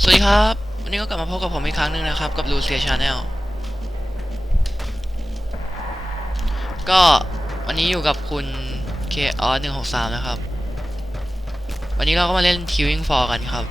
สวัสดีครับ วันนี้ก็กลับมาพบกับผมอีกครั้งหนึ่งนะครับ กับ Lucia Channel ก็วันนี้อยู่กับคุณ k o 1 6 3นะครับ วันนี้เราก็มาเล่น Killing Floor กันครับ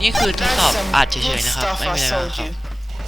นี่คือทดสอบ That's some อัดเฉ good ยๆนะครับ stuff ไม่ I มีอะไรมาก sold ครับ you.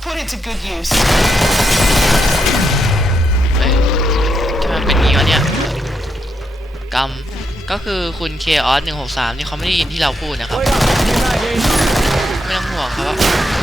Put it to good use. เอ้ยทำไมมันเป็นอย่างนี้วะเนี่ยกรรม ก็คือคุณ k o 1 6 3นี่เขาไม่ได้ยินที่เราพูดนะครับ ไม่ต้องห่วงครับว่า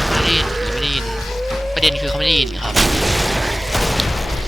ไม่ได้ยินหรือไม่ได้ยิน ประเด็นคือเขาไม่ได้ยินครับ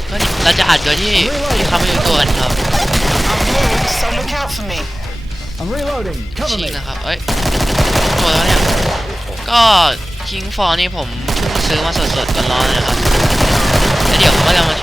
ก็เราจะอัดโดยที่ที่เขาไม่รู้ตัวกันครับ I'm moved, so look out for me. I'm reloading. Cover ชิง me. นะครับเอ้ยตัวแล้วเนี่ย ก็คิงฟอร์นี่ผมเพิ่งซื้อมาสดๆร้อนๆเลยนะครับแล้วเดี๋ยวผมก็จะมา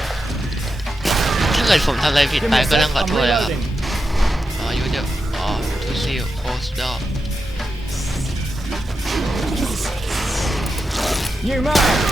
ถ้าเกิดผมทำอะไรผิด Give ไป me a ก็ sec. ต้องขอ I'm โทษนะครับ ทูซิลโค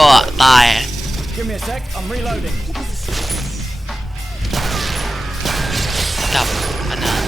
โอ้ตาย Give me a sec. I'm reloading. กับอันนั้น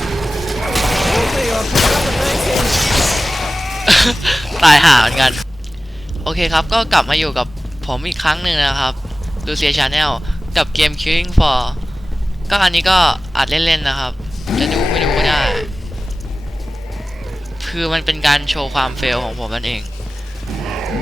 Okay, I'll put up the blanket. ตายห่าเหมือนกัน โอเคครับก็กลับมาอยู่กับผมอีกครั้งหนึ่งนะครับดูเซียชาแนลกับเกม Killing for ก็อันนี้ก็อัดเล่นๆนะครับ จะดูไม่ดูก็ได้ คือมันเป็นการโชว์ความเฟลของผมนั่นเอง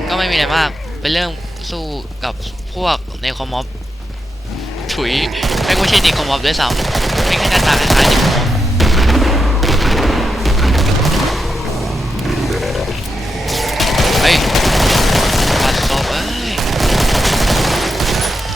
ก็ไม่มีอะไรมากเป็นเรื่อง สู้กับพวกในคอมมอบถุยไม่ไม่ใช่ในคอมมอบด้วยซ้ำไม่แค่หน้าตาคล้ายๆในคอมมอบเฮ้ยปัดศพเอ้ย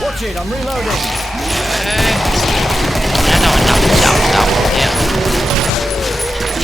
Watch it. I'm reloading. เอ้ยแน่นอนจับจับจับเนี่ย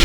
เ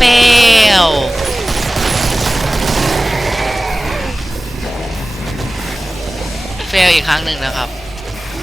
เฟลอีกครั้งหนึ่งนะครับ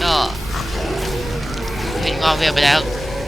ก็เห็นความเฟลไปแล้ว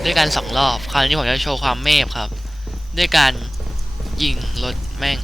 ด้วยกันสองรอบคราวนี้ผมจะโชว์ความเมฟครับ ด้วยการยิงรถแม่ง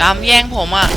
กำแย่งผมอะ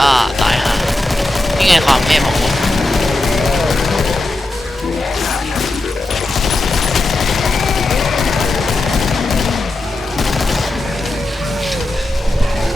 อ่าตายฮะนี่ไงความเมฟของผม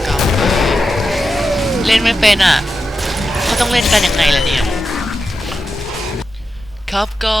กำเอ้ยเล่นไม่เป็นอะเขาต้องเล่นกันยังไงล่ะเนี่ย ครับก็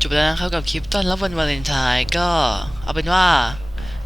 จบแล้วนะครับกับคลิปต้อนรับวันวาเลนไทน์ก็เอาเป็นว่า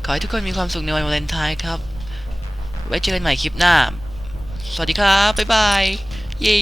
ขอให้ทุกคนมีความสุขในวันวาเลนไทน์ครับ ไว้เจอกันใหม่คลิปหน้า สวัสดีครับ บ๊ายบาย เย้